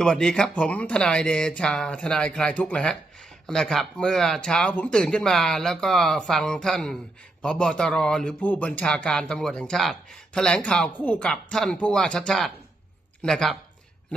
สวัสดีครับผมทนายเดชาทนายคลายทุกนะฮะนะครับ เมื่อเช้าผมตื่นขึ้นมาแล้วก็ฟังท่านผบตรหรือผู้บัญชาการตำรวจแห่งชาติแถลงข่าวคู่กับท่านผู้ว่าชัดชาตินะครับ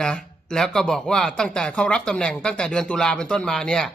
นะแล้วก็บอกว่าตั้งแต่เข้ารับตำแหน่งตั้งแต่เดือนตุลาเป็นต้นมาเนี่ย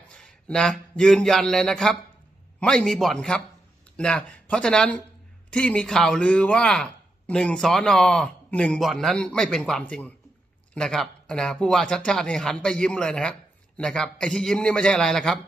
นะยืนยันเลยนะครับ ไม่มีบ่อนครับนะเพราะฉะนั้นที่มีข่าวลือว่าหนึ่งสอนอหนึ่งบ่อนนั้นไม่เป็นความจริง นะครับนะผู้ว่าชัดชาตินี่หันไปยิ้มเลยนะฮะนะครับไอ้ที่ยิ้มนี่ไม่ใช่อะไรละครับ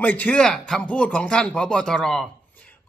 ไม่เชื่อคำพูดของท่านผบตร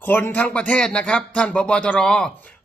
คนทั้งประเทศนะครับ ท่านผบตร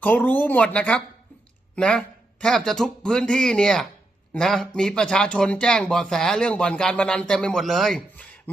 เขารู้หมดนะครับนะแทบจะทุกพื้นที่เนี่ยนะมีประชาชนแจ้งบาะแสเรื่องบ่อนการพนันเต็มไปหมดเลย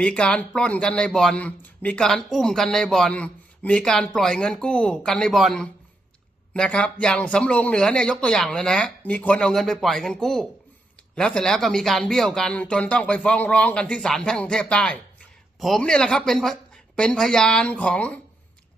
มีการปล้นกันในบ่อน มีการอุ้มกันในบ่อน มีการปล่อยเงินกู้กันในบ่อนนะครับ อย่างสำโรงเหนือเนี่ยยกตัวอย่างเลยนะฮะมีคนเอาเงินไปปล่อยเงินกู้ แล้วเสร็จแล้วก็มีการเบี้ยวกัน จนต้องไปฟ้องร้องกันที่ศาลแพ่งกรุงเทพใต้ ผมเนี่ยแหละครับเป็นเป็นพยานของ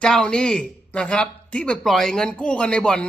เจ้าหนี้นะครับ ที่ไปปล่อยเงินกู้กันในบ่อน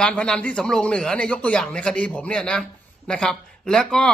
การพนันที่สำโรงเหนือเนี่ยยกตัวอย่างในคดีผมเนี่ยนะนะครับ แล้วก็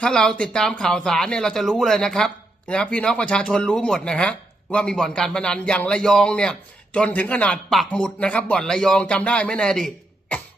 ถ้าเราติดตามข่าวสารเนี่ยเราจะรู้เลยนะครับนะพี่น้องประชาชนรู้หมดนะฮะว่ามีบ่อนการพนันอย่างระยองเนี่ย จนถึงขนาดปักหมุดนะครับ บ่อนระยองจำได้ไหมในอดี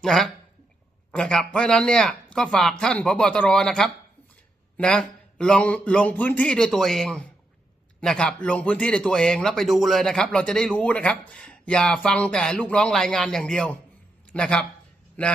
นะฮะนะครับ เพราะฉะนั้นเนี่ย ก็ฝากท่านพบตรนะครับนะลองลงพื้นที่ด้วยตัวเองนะครับ ลงพื้นที่ด้วยตัวเองแล้วไปดูเลยนะครับ เราจะได้รู้นะครับ อย่าฟังแต่ลูกน้องรายงานอย่างเดียวนะครับนะ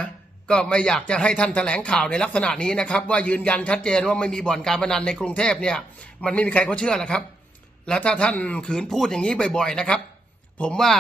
ก็ไม่อยากจะให้ท่านแถลงข่าวในลักษณะนี้นะครับ ว่ายืนยันชัดเจนว่าไม่มีบ่อนการพนันในกรุงเทพเนี่ย มันไม่มีใครเขาเชื่อหรอกครับ แล้วถ้าท่านขืนพูดอย่างนี้บ่อยๆนะครับ ผมว่า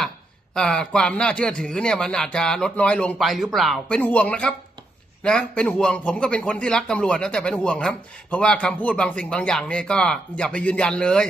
ความน่าเชื่อถือเนี่ยมันอาจจะลดน้อยลงไปหรือเปล่าเป็นห่วงนะครับ นะเป็นห่วงผมก็เป็นคนที่รักตำรวจนะแต่เป็นห่วงครับ เพราะว่าคำพูดบางสิ่งบางอย่างเนี่ยก็อย่าไปยืนยันเลย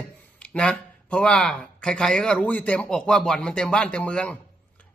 นะ เพราะว่าใครๆก็รู้อยู่เต็มอกว่าบ่อนมันเต็มบ้านเต็มเมือง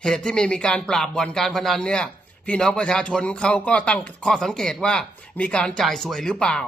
เหตุที่ไม่มีการปราบบ่อนการพนันเนี่ย พี่น้องประชาชนเขาก็ตั้งข้อสังเกตว่ามีการจ่ายสวยหรือเปล่า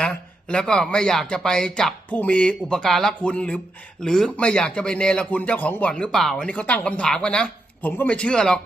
นะแล้วก็ไม่อยากจะไปจับผู้มีอุปการะคุณหรือ หรือไม่อยากจะไปเนรคุณเจ้าของบ่อนหรือเปล่า อันนี้เขาตั้งคำถามกันนะ ผมก็ไม่เชื่อหรอก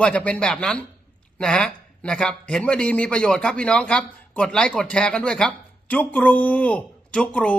ว่าจะเป็นแบบนั้นนะฮะ นะครับ เห็นว่าดีมีประโยชน์ครับพี่น้องครับ กดไลค์กดแชร์กันด้วยครับ จุกรู จุกรู